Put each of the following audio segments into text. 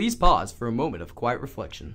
Please pause for a moment of quiet reflection.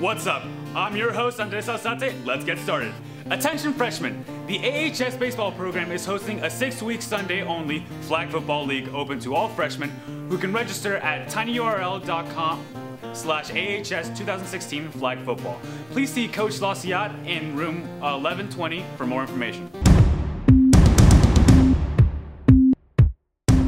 What's up? I'm your host Andres Alzate. Let's get started. Attention freshmen, the AHS baseball program is hosting a six-week Sunday-only flag football league open to all freshmen who can register at tinyurl.com slash AHS 2016 flag football. Please see Coach Laciat in room 1120 for more information.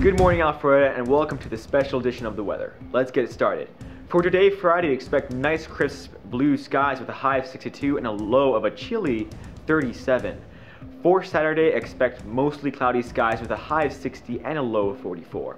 Good morning, Alpharetta, and welcome to the special edition of the weather. Let's get it started. For today, Friday, expect nice, crisp blue skies with a high of 62 and a low of a chilly 37. For Saturday, expect mostly cloudy skies with a high of 60 and a low of 44.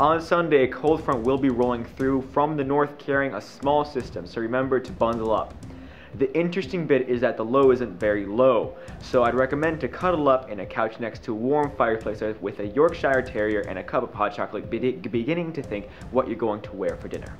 On Sunday, a cold front will be rolling through from the north carrying a small system, so remember to bundle up. The interesting bit is that the low isn't very low, so I'd recommend to cuddle up in a couch next to a warm fireplace with a Yorkshire Terrier and a cup of hot chocolate, beginning to think what you're going to wear for dinner.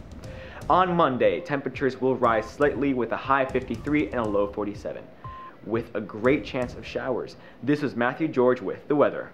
On Monday, temperatures will rise slightly with a high 53 and a low 47, with a great chance of showers. This was Matthew George with the weather.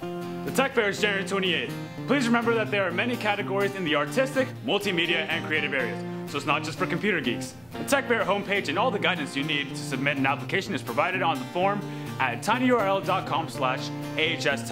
The Tech Fair is January 28th. Please remember that there are many categories in the artistic, multimedia, and creative areas, so it's not just for computer geeks. The Tech Fair homepage and all the guidance you need to submit an application is provided on the form at tinyurl.com slash AHS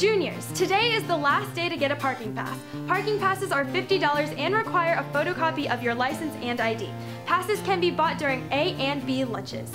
Juniors, today is the last day to get a parking pass. Parking passes are $50 and require a photocopy of your license and ID. Passes can be bought during A and B lunches.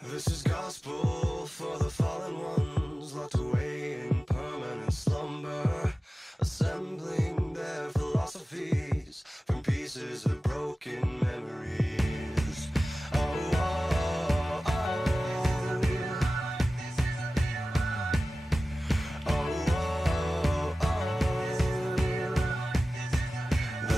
This is gospel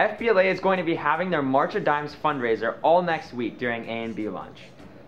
FBLA is going to be having their March of Dimes fundraiser all next week during A and B lunch.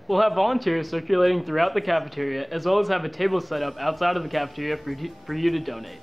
We'll have volunteers circulating throughout the cafeteria, as well as have a table set up outside of the cafeteria for you, for you to donate.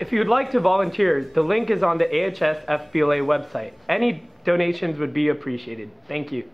If you'd like to volunteer, the link is on the AHS FBLA website. Any donations would be appreciated. Thank you.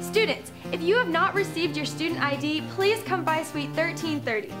Students, if you you have not received your student ID, please come by Suite 1330.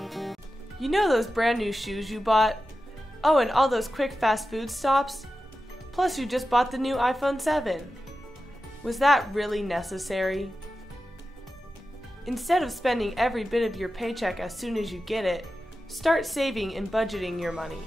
You know those brand new shoes you bought? Oh, and all those quick fast food stops? Plus, you just bought the new iPhone 7. Was that really necessary? Instead of spending every bit of your paycheck as soon as you get it, start saving and budgeting your money.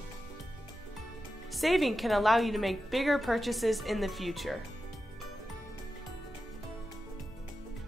Saving can allow you to make bigger purchases in the future.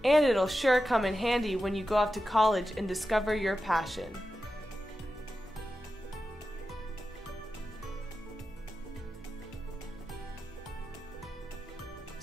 And it'll sure come in handy when you go off to college and discover your passion.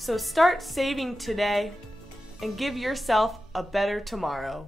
So start saving today and give yourself a better tomorrow.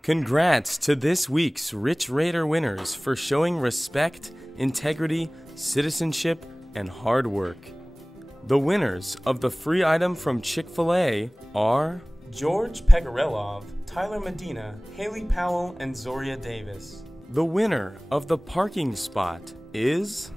Congrats to this week's Rich Raider winners for showing respect, integrity, citizenship, and hard work. The winners of the free item from Chick fil A are George Pegarelov, Tyler Medina, Haley Powell, and Zoria Davis. The winner of the parking spot is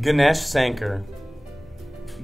Ganesh Sankar.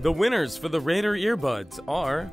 The winners for the Raider earbuds are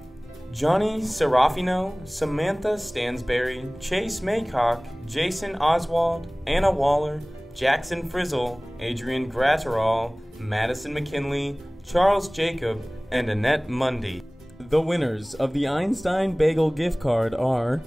Johnny Serafino, Samantha Stansberry, Chase Maycock, Jason Oswald, Anna Waller, Jackson Frizzle, Adrian Gratterall, Madison McKinley, Charles Jacob, and Annette Mundy. The winners of the Einstein Bagel gift card are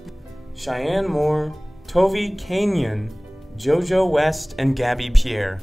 Cheyenne Moore, Tovi Kanyon, Jojo West, and Gabby Pierre.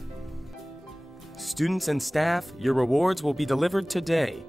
Students and staff, your rewards will be delivered today.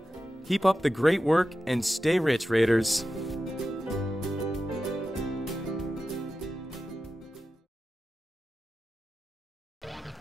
Keep up the great work and stay rich, Raiders.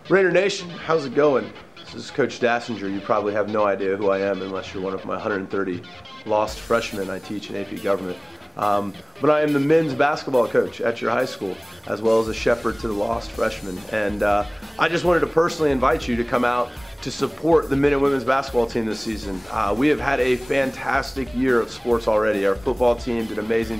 Raider Nation, how's it going? This is Coach Dassinger. You probably have no idea who I am unless you're one of my 130 lost freshmen I teach in AP Government. Um, but I am the men's basketball coach at your high school, as well as a shepherd to the lost freshmen. And uh, I just wanted to personally invite you to come out to support the men and women's basketball team this season. Uh, we have had a fantastic year of sports already. Our football team did amazing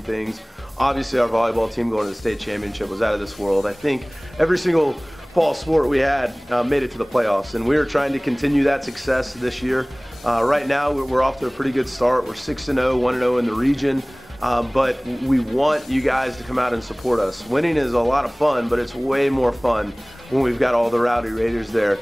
things. Obviously, our volleyball team going to the state championship was out of this world. I think every single fall sport we had uh, made it to the playoffs, and we are trying to continue that success this year. Uh, right now, we're off to a pretty good start. We're 6 0, 1 0 in the region. Uh, but we want you guys to come out and support us. Winning is a lot of fun, but it's way more fun when we've got all the Rowdy Raiders there.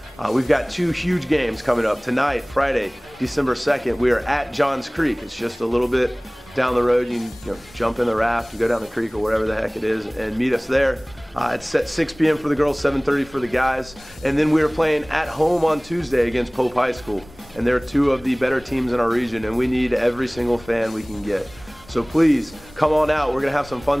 Uh, we've got two huge games coming up tonight, Friday, December 2nd. We are at Johns Creek. It's just a little bit down the road. You can you know, jump in the raft go down the creek or whatever the heck it is and meet us there. Uh, it's at 6 p.m. for the girls, 7:30 for the guys, and then we are playing at home on Tuesday against Pope High School. And they're two of the better teams in our region, and we need every single fan we can get. So please come on out. We're gonna have some fun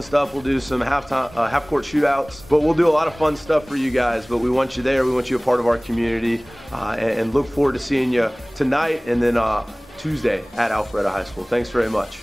stuff. We'll do some half time, uh, half court shootouts, but we'll do a lot of fun stuff for you guys. But we want you there. We want you a part of our community, uh, and, and, look forward to seeing you tonight and then uh, Tuesday at Alpharetta High School. Thanks very much.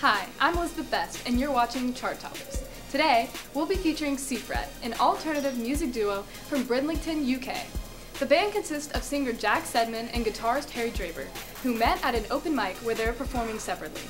Hi, I'm Elizabeth Best, and you're watching Chart Toppers. Today, we'll be featuring Seafret, an alternative music duo from Bridlington, UK. The band consists of singer Jack Sedman and guitarist Harry Draper, who met at an open mic where they were performing separately.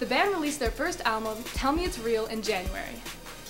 The band released their first album, Tell Me It's Real, in January.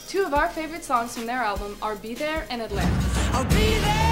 Two of our favorite songs from their album are Be There and Atlantis.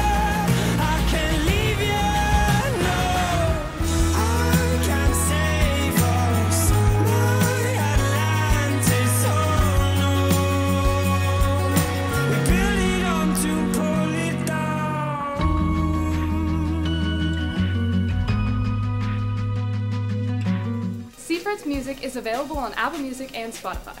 Music is available on Apple Music and Spotify.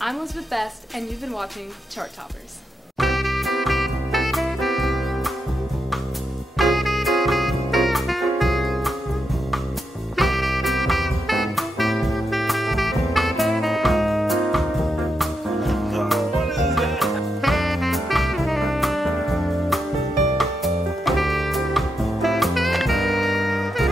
I'm Elizabeth Best, and you've been watching Chart Toppers.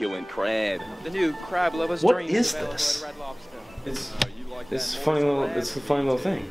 Succulent crab. The new crab lover's What dream is this? at Red Lobster. It's oh, it's funny little it's a funny little thing.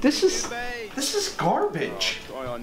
This is this is garbage. Oh,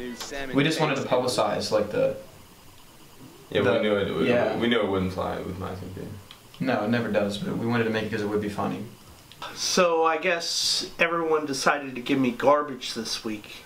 we just wanted to publicize like the. Yeah, the- we knew it. We, yeah. we knew it wouldn't fly with my team. No, it never does. But we wanted to make it because it would be funny. So I guess everyone decided to give me garbage this week.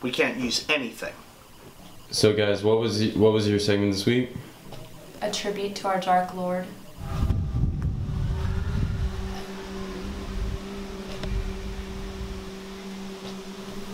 We can't use anything. So, guys, what was what was your segment this week? A tribute to our Dark Lord.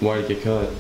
Why did you get cut?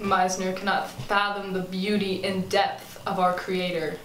Meisner cannot fathom the beauty and depth of our Creator.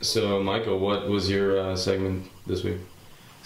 So, Michael, what was your uh, segment this week?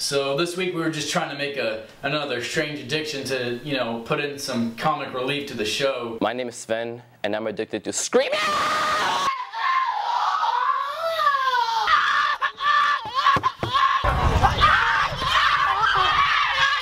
So this week we were just trying to make a another strange addiction to you know put in some comic relief to the show. My name is Sven, and I'm addicted to screaming.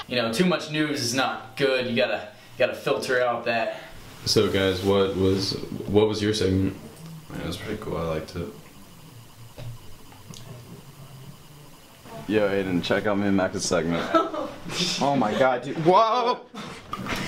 You know, too much news is not good. You gotta gotta filter out that. So, guys, what was what was your segment? Man, it was pretty cool. I liked it. Yo, Aiden, check out me and Max's segment. oh my god, dude. Whoa!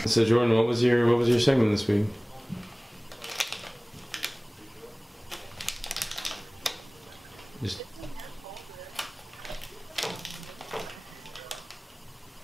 So, Jordan, what was your what was your segment this week? Just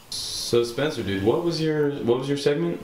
So, Spencer, dude, what was your what was your segment?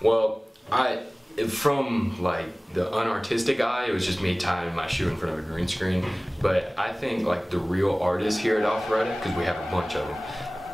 Well, I from like the unartistic eye, it was just me tying my shoe in front of a green screen. But I think like the real artists here at Alpharetta, because we have a bunch of them,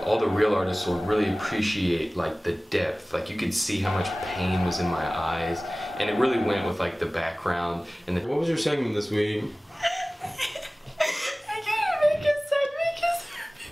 all the real artists will really appreciate like the depth. Like you could see how much pain was in my eyes, and it really went with like the background and the. What was your segment this week? I can't make a segment because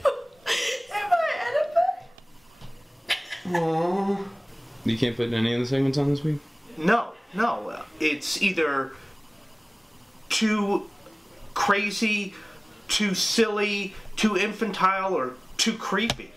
there are people in my edifice. Aww. You can't put any of the segments on this week. No, no. It's either too crazy, too silly, too infantile, or too creepy.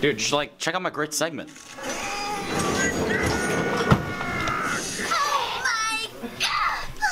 Dude, just like check out my great segment.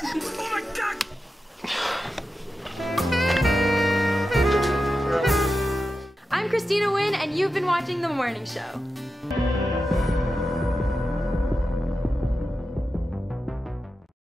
Oh my god. I'm Christina Wynn, and you've been watching The Morning Show.